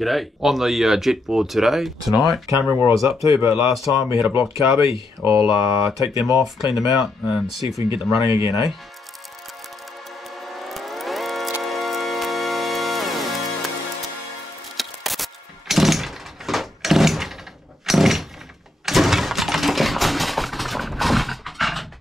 G'day. On the uh, jet board today. Tonight, can't remember what I was up to, but last time we had a blocked carby. I'll uh, take them off, clean them out, and see if we can get them running again, eh?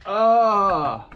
Ah!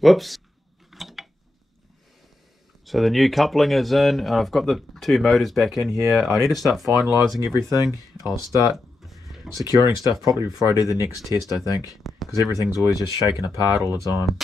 Whoops. So the new coupling is in, and I've got the two motors back in here. I need to start finalising everything. I'll start securing stuff probably before I do the next test, I think. Because everything's always just shaking apart all the time.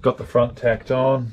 Got the front tacked on.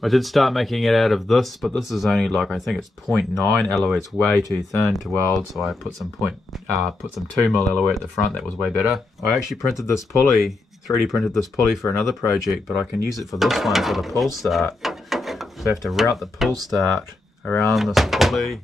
I did start making it out of this, but this is only like I think it's 0.9 alloy. It's way too thin to weld, so I put some point, uh, put some two mil alloy at the front. That was way better. I actually printed this pulley, 3D printed this pulley for another project, but I can use it for this one for the pull start. So I have to route the pull start around this pulley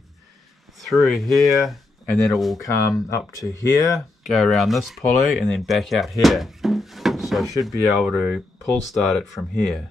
through here, and then it will come up to here, go around this pulley, and then back out here. So I should be able to pull start it from here.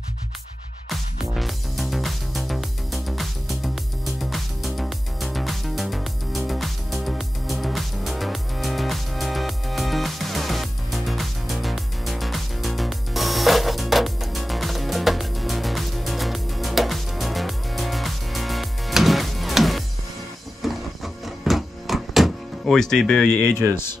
Always deburr your edges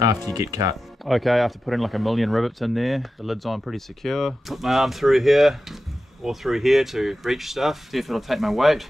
after you get cut. Okay, after putting like a million rivets in there, the lid's on pretty secure. Put my arm through here, or through here to reach stuff, see if it'll take my weight.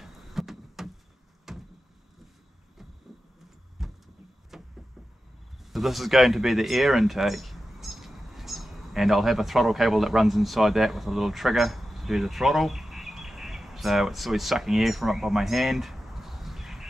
So this is going to be the air intake. And I'll have a throttle cable that runs inside that with a little trigger to do the throttle. So it's always sucking air from up by my hand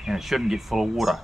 and it shouldn't get full of water.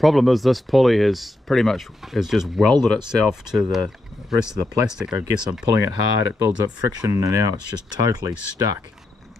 Problem is this pulley is pretty much has just welded itself to the rest of the plastic. I guess I'm pulling it hard, it builds up friction and now it's just totally stuck.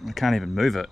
I can't even move it.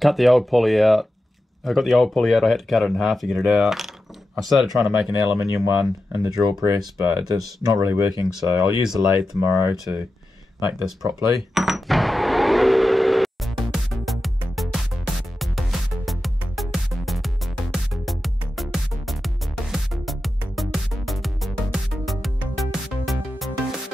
Cut the old pulley out. I got the old pulley out, I had to cut it in half to get it out. I started trying to make an aluminium one in the drill press, but it's not really working, so I'll use the lathe tomorrow to make this properly.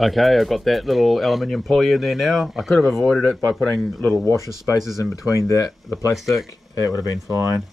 Okay, I've got that little aluminium pulley in there now. I could have avoided it by putting little washer spaces in between that the plastic. That would have been fine.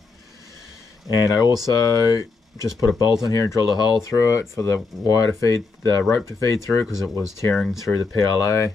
And I also just put a bolt in here and drilled a hole through it for the wire to feed, the rope to feed through because it was tearing through the PLA.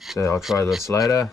So I'll try this later.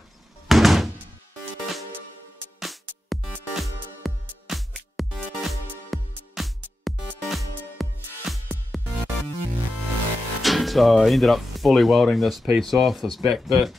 So I ended up fully welding this piece off, this back bit,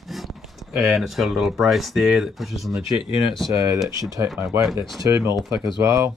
and it's got a little brace there that pushes on the jet unit, so that should take my weight. That's two mil thick as well.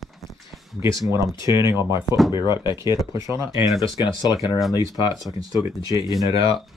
I'm guessing when I'm turning on my foot will be right back here to push on it. And I'm just going to silicon around these parts so I can still get the jet unit out.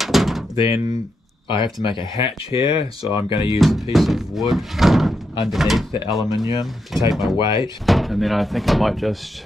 Then I have to make a hatch here, so I'm going to use a piece of wood underneath the aluminium to take my weight. And then I think I might just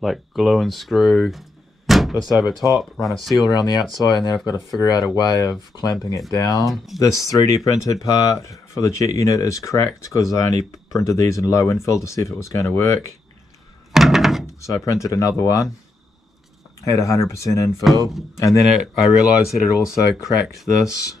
like glue and screw this over top, run a seal around the outside, and then I've got to figure out a way of clamping it down. This 3D printed part for the jet unit is cracked because I only printed these in low infill to see if it was going to work. So I printed another one, had 100% infill, and then it, I realized that it also cracked this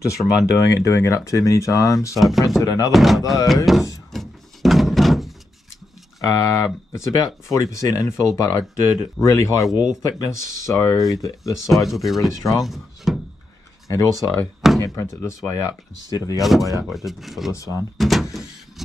just from undoing it, doing it up too many times. So I printed another one of those uh, it's about 40% infill, but I did really high wall thickness, so the, the sides will be really strong. And also, I can print it this way up instead of the other way up I did for this one.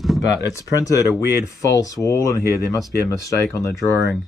But it's printed a weird false wall in here. There must be a mistake on the drawing.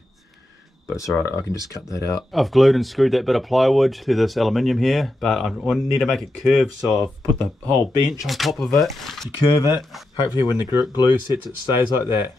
But it's alright, I can just cut that out. I've glued and screwed that bit of plywood to this aluminium here, but I need to make it curved, so I've put the whole bench on top of it to curve it. Hopefully when the glue sets it stays like that.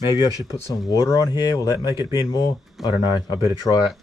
Maybe I should put some water on here. Will that make it bend more? I don't know. I better try it.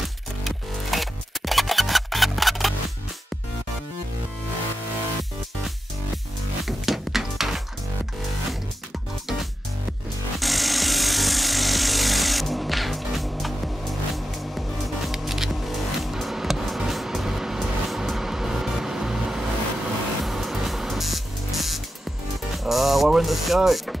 Uh, why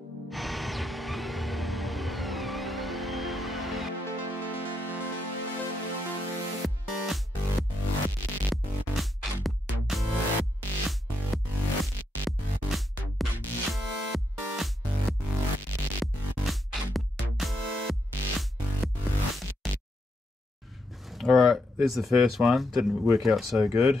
go? Alright, there's the first one. Didn't work out so good.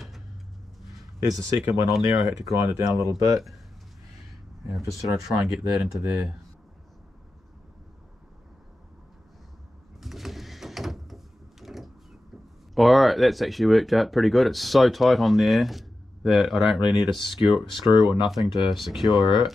There's the second one on there. I had to grind it down a little bit. And I'm just going to try and get that into there. Alright, that's actually worked out pretty good. It's so tight on there that I don't really need a screw, or nothing to secure it.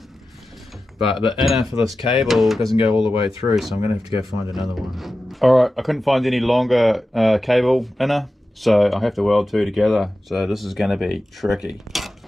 But the inner for this cable doesn't go all the way through, so I'm going to have to go find another one. Alright, I couldn't find any longer uh, cable inner, so I have to weld two together. So this is going to be tricky.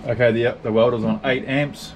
Okay, the, the welder's on 8 amps.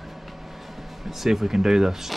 Let's see if we can do this.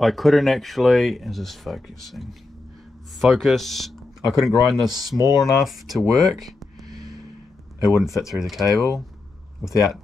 I couldn't actually, is this focusing? Focus I couldn't grind this small enough to work. It wouldn't fit through the cable without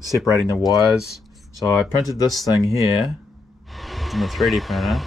separating the wires. So I printed this thing here in the 3D printer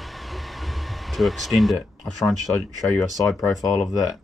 to extend it. I'll try and show you a side profile of that.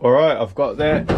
All right, I've got that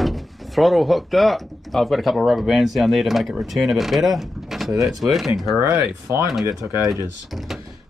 throttle hooked up. I've got a couple of rubber bands down there to make it return a bit better. So that's working, hooray. Finally, that took ages.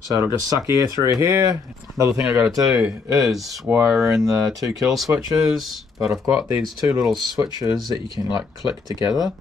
So it'll just suck air through here. Another thing I've got to do is wire in the two kill switches, but I've got these two little switches that you can like click together.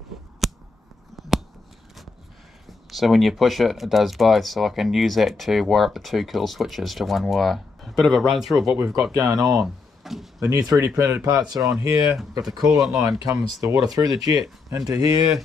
So when you push it, it does both, so I can use that to wire up the two kill switches to one wire. A bit of a run through of what we've got going on. The new 3D printed parts are on here. Got the coolant line comes the water through the jet into here,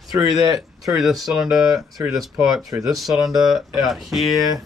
through that, through this cylinder, through this pipe, through this cylinder, out here.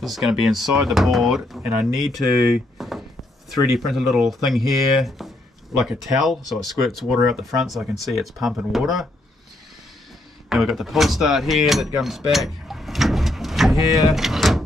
This is going to be inside the board, and I need to 3D print a little thing here, like a towel, so it squirts water out the front so I can see it's pumping water. And we've got the pull start here that comes back here.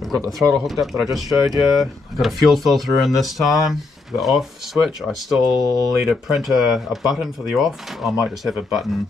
We've got the throttle hooked up that I just showed you. I've got a fuel filter in this time. The off switch, I still need to print a, a button for the off. I might just have a button,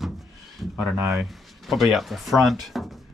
I don't know, probably up the front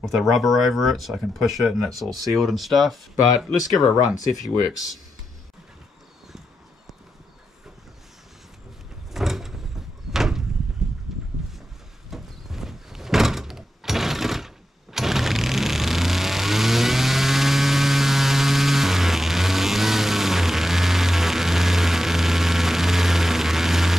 with a rubber over it so I can push it and it's all sealed and stuff. But let's give it a run, see if she works.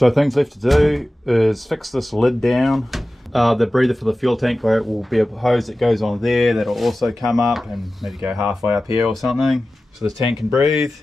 So things left to do is fix this lid down. Uh, the breather for the fuel tank where it will be a hose that goes on there that'll also come up and maybe go halfway up here or something so the tank can breathe.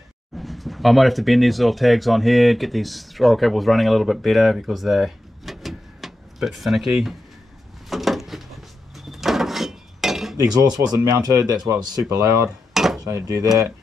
I might have to bend these little tags on here, get these throttle cables running a little bit better because they're a bit finicky. The exhaust wasn't mounted, that's why it was super loud. So I had to do that.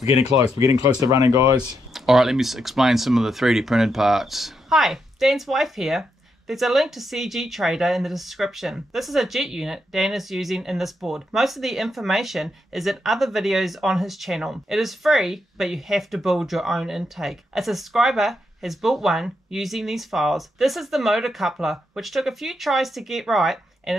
We're getting close, we're getting close to running guys. All right, let me explain some of the 3D printed parts. Hi, Dan's wife here. There's a link to CG Trader in the description. This is a jet unit Dan is using in this board. Most of the information is in other videos on his channel. It is free, but you have to build your own intake. A subscriber has built one using these files. This is the motor coupler, which took a few tries to get right and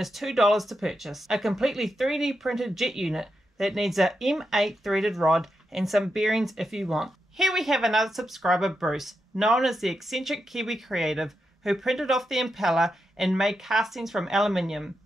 is $2 to purchase. A completely 3D printed jet unit that needs a M8 threaded rod and some bearings if you want. Here we have another subscriber, Bruce, known as the eccentric Kiwi creative, who printed off the impeller and made castings from aluminium.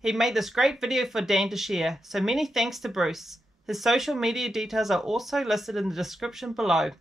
He made this great video for Dan to share, so many thanks to Bruce. His social media details are also listed in the description below.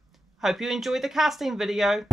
Hope you enjoy the casting video.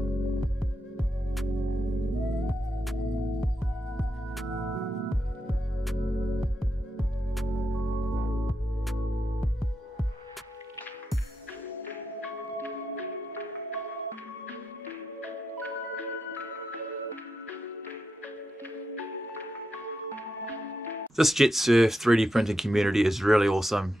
This JetSurf 3D printing community is really awesome.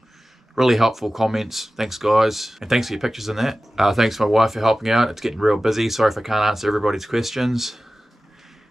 Really helpful comments. Thanks, guys. And thanks for your pictures in that. Uh, thanks my wife for helping out. It's getting real busy. Sorry if I can't answer everybody's questions.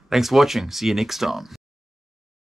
Thanks for watching. See you next time.